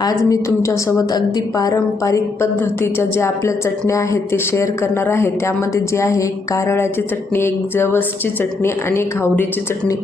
आज मी तुमच्यासोबत अगदी पारंपरिक पद्धतीच्या ज्या आपल्या चटण्या आहेत ते शेअर करणार आहे. त्यामध्ये जे आहे एक कारळाची चटणी एक जवसची चटणी आणि एक हावरीची चटणी.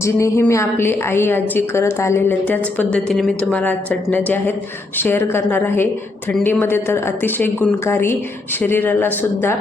जी नेहमी आपली आई आजी करत आलेल्या त्याच पद्धतीने मी तुम्हाला चटण्या ज्या आहेत शेअर करणार आहे. थंडीमध्ये तर अतिशय गुणकारी शरीरालासुद्धा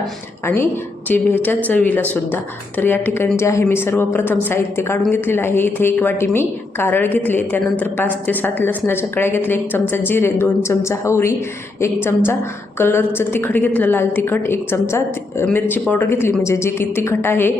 आणि जिभेच्या चवीलासुद्धा तर या ठिकाणी जे आहे मी सर्वप्रथम साहित्य काढून घेतलेलं आहे. इथे एक वाटी मी कारळ घेतले त्यानंतर पाच ते सात लसणाच्या कळ्या घेतल्या. एक चमचा जिरे दोन चमचा हवरी एक चमचा कलरचं तिखट घेतलं लाल तिखट एक चमचा ति- मिरची पावडर घेतली म्हणजे जे की तिखट आहे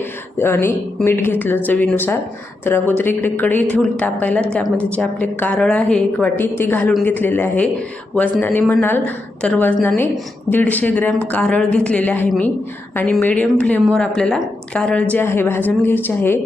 आणि मीठ घेतलं चवीनुसार. तर अगोदर इकडे कढई ठेवली तापायला. त्यामध्ये जे आपले कारळ आहे एक वाटी ते घालून घेतलेले आहे. वजनाने म्हणाल तर वजनाने दीडशे ग्रॅम कारळ घेतलेले आहे मी. आणि मीडियम फ्लेमवर आपल्याला कारळ जे आहे भाजून घ्यायचे आहे.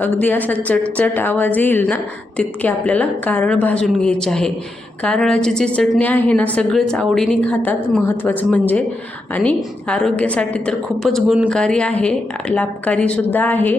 अगदी असा चटचट आवाज येईल ना तितके आपल्याला कारळ भाजून घ्यायचे आहे. कारळाची जी चटणी आहे ना सगळेच आवडीने खातात. महत्त्वाचं म्हणजे. आणि आरोग्यासाठी तर खूपच गुणकारी आहे लाभकारी सुद्धा आहे.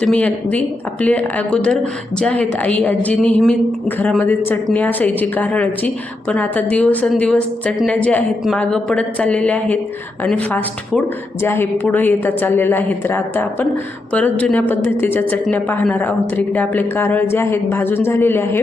तुम्ही अगदी आपले अगोदर जे आहेत आई आजी नेहमी घरामध्ये चटणी असायची कारळाची. पण आता दिवसेंदिवस चटण्या ज्या आहेत मागं पडत चाललेल्या आहेत. आणि फास्ट फूड जे आहे पुढं येता चाललेलं आहे. तर आता आपण परत जुन्या पद्धतीच्या चटण्या पाहणार आहोत. तर इकडे आपले कारळ जे आहेत भाजून झालेले आहे.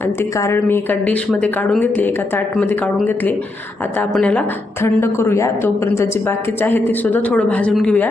आणि ते कारण मी एका डिशमध्ये काढून घेतले एका ताटमध्ये काढून घेतले. आता आपण याला थंड करूया. तोपर्यंत जे बाकीचं आहे ते सुद्धा थोडं भाजून घेऊया.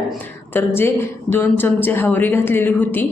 तर जे दोन चमचे हावरी घातलेली होती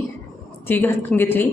ती घालून घेतली.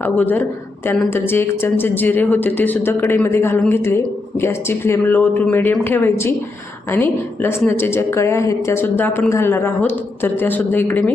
अगोदर त्यानंतर जे एक चमचे जिरे होते ते सुद्धा कढईमध्ये घालून घेतले. गॅसची फ्लेम लो टू मिडियम ठेवायची. आणि लसणाच्या ज्या कळ्या आहेत त्यासुद्धा आपण घालणार आहोत. तर त्यासुद्धा इकडे मी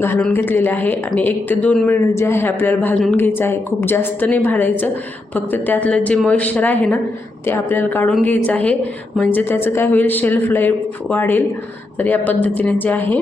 घालून घेतलेल्या आहे. आणि एक ते दोन मिनिट जे आहे आपल्याला भाजून घ्यायचं आहे. खूप जास्त नाही भाजायचं. फक्त त्यातलं जे मॉइश्चर आहे ना ते आपल्याला काढून घ्यायचं आहे. म्हणजे त्याचं काय होईल शेल्फ लाईफ वाढेल. तर या पद्धतीने जे आहे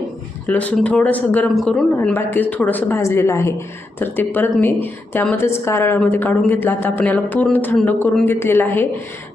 लसूण थोडंसं गरम करून आणि बाकी थोडंसं भाजलेलं आहे. तर ते परत मी त्यामध्येच कारळामध्ये काढून घेतलं. आता आपण याला पूर्ण थंड करून घेतलेलं आहे.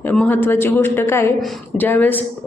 महत्त्वाची गोष्ट काय ज्यावेळेस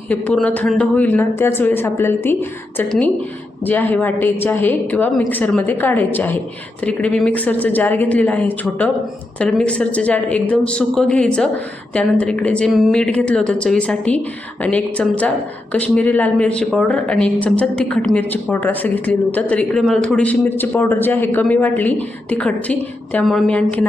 हे पूर्ण थंड होईल ना त्याच वेळेस आपल्याला ती चटणी जे आहे वाटायची आहे किंवा मिक्सरमध्ये काढायची आहे. तर इकडे मी मिक्सरचं जार घेतलेलं आहे छोटं. तर मिक्सरचं जार एकदम सुकं घ्यायचं. त्यानंतर इकडे जे मीठ घेतलं होतं चवीसाठी आणि एक चमचा कश्मीरी लाल मिरची पावडर आणि एक चमचा तिखट मिरची पावडर असं घेतलेलं होतं. तर इकडे मला थोडीशी मिरची पावडर जी आहे कमी वाटली तिखटची. त्यामुळे मी आणखीन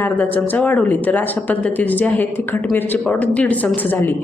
अर्धा चमचा वाढवली. तर अशा पद्धतीची जी आहे तिखट मिरची पावडर दीड चमचा झाली.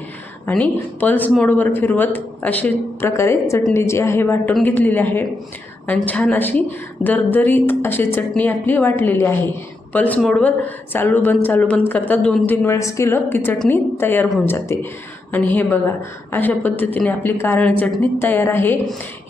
आणि पल्स मोडवर फिरवत अशा प्रकारे चटणी जी आहे वाटून घेतलेली आहे. आणि छान अशी दरदरीत अशी चटणी आपली वाटलेली आहे. पल्स मोडवर चालू बंद चालू बंद करता दोन तीन वेळेस केलं की चटणी तयार होऊन जाते. आणि हे बघा अशा पद्धतीने आपली कारळ चटणी तयार आहे.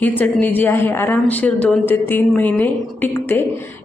ही चटणी जी आहे आरामशीर दोन ते तीन महिने टिकते.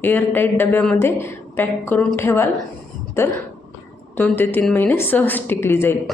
एअरटाईट डब्यामध्ये पॅक करून ठेवाल तर दोन ते तीन महिने सहज टिकली जाईल.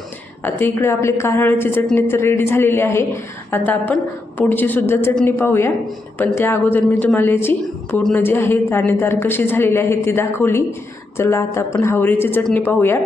आता इकडे आपली कारळाची चटणी तर रेडी झालेली आहे. आता आपण पुढची सुद्धा चटणी पाहूया. पण त्या अगोदर मी तुम्हाला याची पूर्ण जी आहे दाणेदार कशी झालेली आहे ती दाखवली. चला आता आपण हावरीची चटणी पाहूया.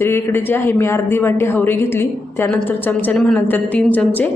तर इकडे जी आहे मी अर्धी वाटी हावरी घेतली. त्यानंतर चमच्याने म्हणाल तर तीन चमचे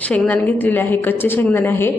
शेंगदाणे घेतलेले आहे कच्चे शेंगदाणे आहे.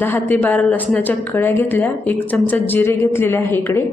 दहा ते बारा लसणाच्या कळ्या घेतल्या. एक चमचा जिरे घेतलेले आहे इकडे.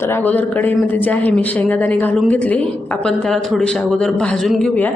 तर अगोदर कढईमध्ये जे आहे मी शेंगादाणे घालून घेतले. आपण त्याला थोडेसे अगोदर भाजून घेऊया.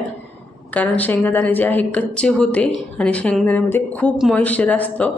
कारण शेंगादाणे जे आहे कच्चे होते आणि शेंगदाण्यामध्ये खूप मॉइश्चर असतं.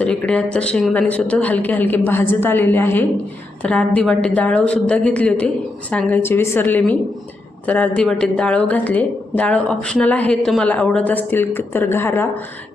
तर इकडे आता शेंगदाणेसुद्धा हलके हलके भाजत आलेले आहे. तर अर्धी वाटी डाळवसुद्धा घेतले होते. सांगायचे विसरले मी. तर अर्धी वाटी डाळव घातले. डाळव ऑप्शनल आहे. तुम्हाला आवडत असतील तर घारा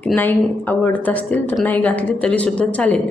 नाही आवडत असतील तर नाही घातले तरीसुद्धा चालेल.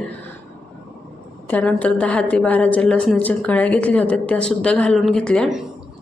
त्यानंतर दहा ते बारा ज्या लसणाच्या कळ्या घेतल्या होत्या त्यासुद्धा घालून घेतल्या.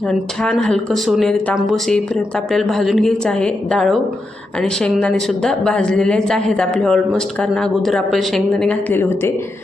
आणि छान हलकं सोनेरी तांबूस येईपर्यंत आपल्याला भाजून घ्यायचं आहे डाळो. आणि शेंगदाणेसुद्धा भाजलेलेच आहेत आपले. ऑलमोस्ट कारण अगोदर आपण शेंगदाणे घातलेले होते.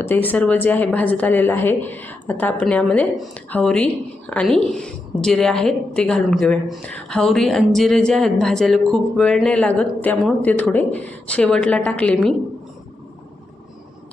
आता हे सर्व जे आहे भाजत आलेलं आहे. आता आपण यामध्ये हवरी आणि जिरे आहेत ते घालून घेऊया. हवरी आणि जिरे जे आहेत भाजायला खूप वेळ नाही लागत त्यामुळं ते थोडे शेवटला टाकले मी.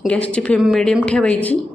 गॅसची फ्लेम मिडियम ठेवायची.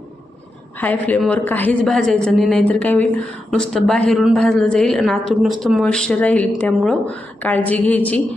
हाय फ्लेमवर काहीच भाजायचं नाही नाहीतर काय होईल? नुसतं बाहेरून भाजलं जाईल आणि आतून नुसतं मॉइश्चर राहील. त्यामुळं काळजी घ्यायची.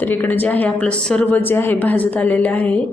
तर इकडे जे आहे आपलं सर्व जे आहे भाजत आलेले आहे.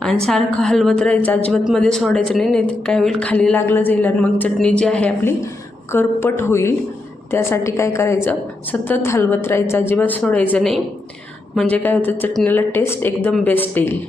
आणि सारखं हलवत राहायचं अजिबातमध्ये सोडायचं नाही नाही तर काय होईल? खाली लागलं जाईल आणि मग चटणी जी आहे आपली करपट होईल. त्यासाठी काय करायचं? सतत हलवत राहायचं अजिबात सोडायचं नाही. म्हणजे काय होतं? चटणीला टेस्ट एकदम बेस्ट येईल.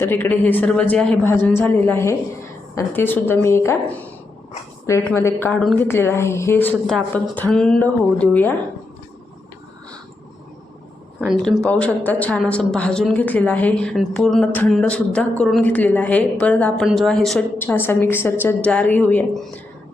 तर इकडे हे सर्व जे आहे भाजून झालेलं आहे. आणि ते सुद्धा मी एका प्लेटमध्ये काढून घेतलेलं आहे. हे सुद्धा आपण थंड होऊ देऊया. आणि तुम्ही पाहू शकता छान असं भाजून घेतलेलं आहे आणि पूर्ण थंडसुद्धा करून घेतलेलं आहे. परत आपण जो आहे स्वच्छ असा मिक्सरचा जार घेऊया.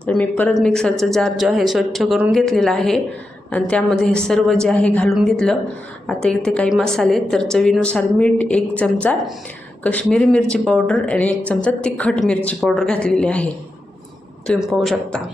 तर मी परत मिक्सरचा जार जो आहे स्वच्छ करून घेतलेला आहे. आणि त्यामध्ये हे सर्व जे आहे घालून घेतलं. आता इथे काही मसाले तर चवीनुसार मीठ एक चमचा. कश्मीरी मिरची पावडर आणि एक चमचा तिखट मिरची पावडर घातलेली आहे. तुम्ही पाहू शकता.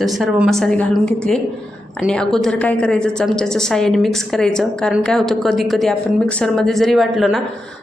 तर सर्व मसाले घालून घेतले. आणि अगोदर काय करायचं? चमच्याचं साह्याने मिक्स करायचं. कारण काय होतं? कधी कधी आपण मिक्सरमध्ये जरी वाटलं ना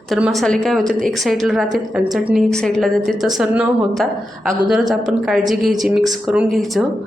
तर मसाले काय होतात? एक साईडला राहतात आणि चटणी एक साईडला जाते. तसं न होता अगोदरच आपण काळजी घ्यायची मिक्स करून घ्यायचं.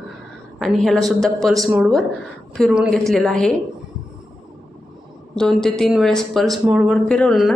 आणि ह्यालासुद्धा पल्स मोडवर फिरवून घेतलेलं आहे. दोन ते तीन वेळेस पल्स मोडवर फिरवलं ना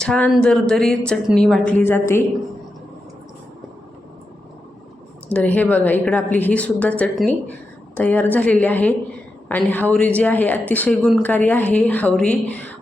छान दरदरी चटणी वाटली जाते. तर हे बघा इकडं आपली ही सुद्धा चटणी तयार झालेली आहे. आणि हावरी जी आहे अतिशय गुणकारी आहे हावरी.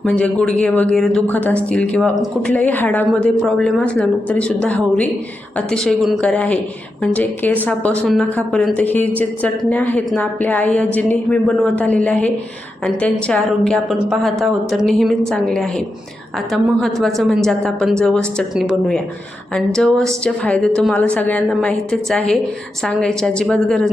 म्हणजे गुडघे वगैरे दुखत असतील किंवा कुठल्याही हाडामध्ये प्रॉब्लेम असला ना तरीसुद्धा हवरी अतिशय गुणकारी आहे. म्हणजे केसापासून नखापर्यंत हे जे चटण्या आहेत ना आपल्या आई आजी नेहमी बनवत आलेले आहे आणि त्यांचे आरोग्य आपण पाहत आहोत तर नेहमीच चांगले आहे. आता महत्त्वाचं म्हणजे आता आपण जवस चटणी बनवूया. आणि जवसचे फायदे तुम्हाला सगळ्यांना माहितीच आहे. सांगायची अजिबात गरज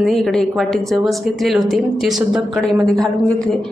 नाही. इकडे एक वाटी जवस घेतलेली होती. ती सुद्धा कढईमध्ये घालून घेतले.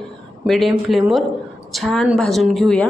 मिडियम फ्लेमवर. छान भाजून घेऊया.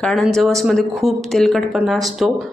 कारण जवसमध्ये खूप तेलकटपणा असतो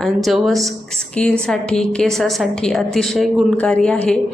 आणि जवस स्किनसाठी केसासाठी अतिशय गुणकारी आहे.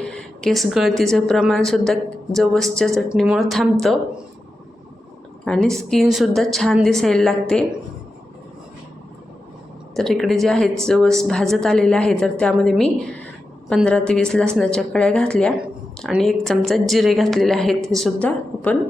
केस गळतीचं प्रमाणसुद्धा जवसच्या चटणीमुळं थांबतं. आणि स्किनसुद्धा छान दिसायला लागते. तर इकडे जे आहेत जवस भाजत आलेले आहे तर त्यामध्ये मी पंधरा ते वीस लसणाच्या कळ्या घातल्या आणि एक चमचा जिरे घातलेले आहेत हे सुद्धा आपण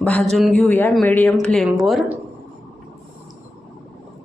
भाजून घेऊया मीडियम फ्लेमवर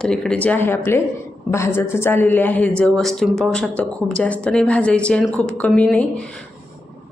तर इकडे जे आहे आपले भाजतच आलेले आहे. जवस तुम्ही पाहू शकता खूप जास्त नाही भाजायचे आणि खूप कमी नाही.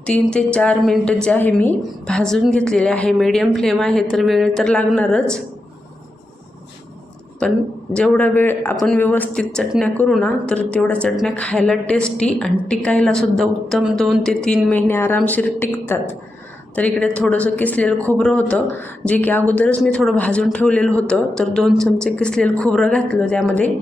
तीन ते चार मिनटं जे आहे मी भाजून घेतलेले आहे. मीडियम फ्लेम आहे तर वेळ तर लागणारच. पण जेवढा वेळ आपण व्यवस्थित चटण्या करू ना तर तेवढ्या चटण्या खायला टेस्टी आणि टिकायलासुद्धा उत्तम दोन ते तीन महिने आरामशीर टिकतात. तर इकडे थोडंसं किसलेलं खोबरं होतं जे की अगोदरच मी थोडं भाजून ठेवलेलं होतं तर दोन चमचे किसलेलं खोबरं घातलं त्यामध्ये.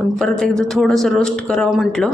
आणि परत एकदा थोडंसं रोस्ट करावं म्हटलं.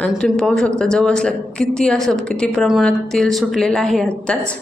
आणि तुम्ही पाहू शकता जवळसला किती असं किती प्रमाणात तेल सुटलेलं आहे आत्ताच.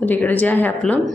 तर इकडे जे आहे आपलं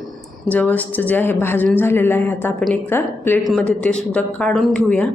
जवसचं जे आहे भाजून झालेलं आहे आता आपण एकदा प्लेटमध्ये ते सुद्धा काढून घेऊया.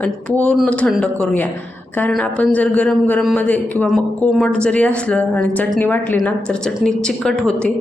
आणि पूर्ण थंड करूया. कारण आपण जर गरम गरममध्ये किंवा मग कोमट जरी असलं आणि चटणी वाटली ना तर चटणी चिकट होते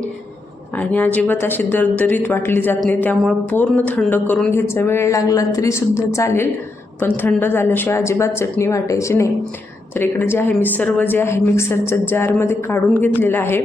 आणि अजिबात अशी दरदरीत वाटली जात नाही. त्यामुळं पूर्ण थंड करून घ्यायचा वेळ लागला तरीसुद्धा चालेल पण थंड झाल्याशिवाय अजिबात चटणी वाटायची नाही. तर इकडे जे आहे मी सर्व जे आहे मिक्सरच्या जारमध्ये काढून घेतलेलं आहे.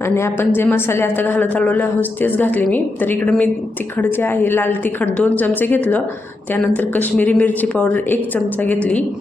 आणि आपण जे मसाले आता घालत आलेलो आहोत तेच घातले मी. तर इकडं मी तिखट जे आहे लाल तिखट दोन चमचे घेतलं. त्यानंतर कश्मीरी मिरची पावडर एक चमचा घेतली.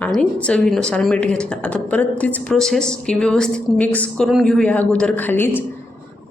आणि चवीनुसार मीठ घेतलं. आता परत तीच प्रोसेस की व्यवस्थित मिक्स करून घेऊया अगोदर खालीच.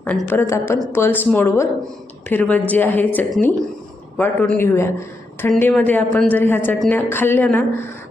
आणि परत आपण पल्स मोडवर फिरवत जे आहे चटणी वाटून घेऊया. थंडीमध्ये आपण जर ह्या चटण्या खाल्ल्या ना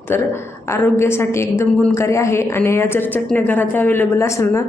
तर आरोग्यासाठी एकदम गुणकारी आहे. आणि या जर चटण्या घरात अवेलेबल असेल ना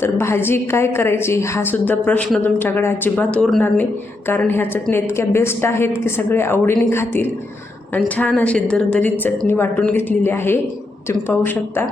तर भाजी काय करायची हा सुद्धा प्रश्न तुमच्याकडे अजिबात उरणार नाही. कारण ह्या चटण्या इतक्या बेस्ट आहेत की सगळे आवडीने खातील. आणि छान अशी दरदरीत चटणी वाटून घेतलेली आहे. तुम्ही पाहू शकता.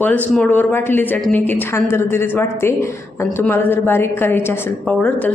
पल्स मोडवर वाटली चटणी की छान दरदरीत वाटते. आणि तुम्हाला जर बारीक करायची असेल पावडर तर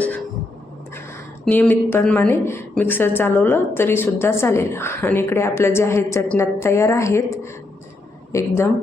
नियमितप्रमाणे मिक्सर चालवलं तरीसुद्धा चालेल. आणि इकडे आपल्या ज्या आहेत चटण्या तयार आहेत एकदम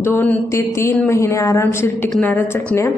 दोन ते तीन महिने आरामशीर टिकणाऱ्या चटण्या.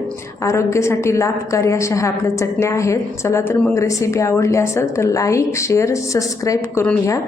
आरोग्यासाठी लाभकारी अशा ह्या आपल्या चटण्या आहेत. चला तर मग रेसिपी आवडली असेल तर लाईक शेअर सबस्क्राईब करून घ्या.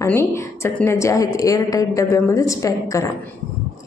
आणि चटण्या ज्या आहेत एअरटाईट डब्यामध्येच पॅक करा.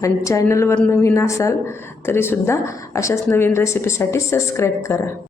आणि चॅनलवर नवीन असाल तरीसुद्धा अशाच नवीन रेसिपीसाठी सबस्क्राईब करा.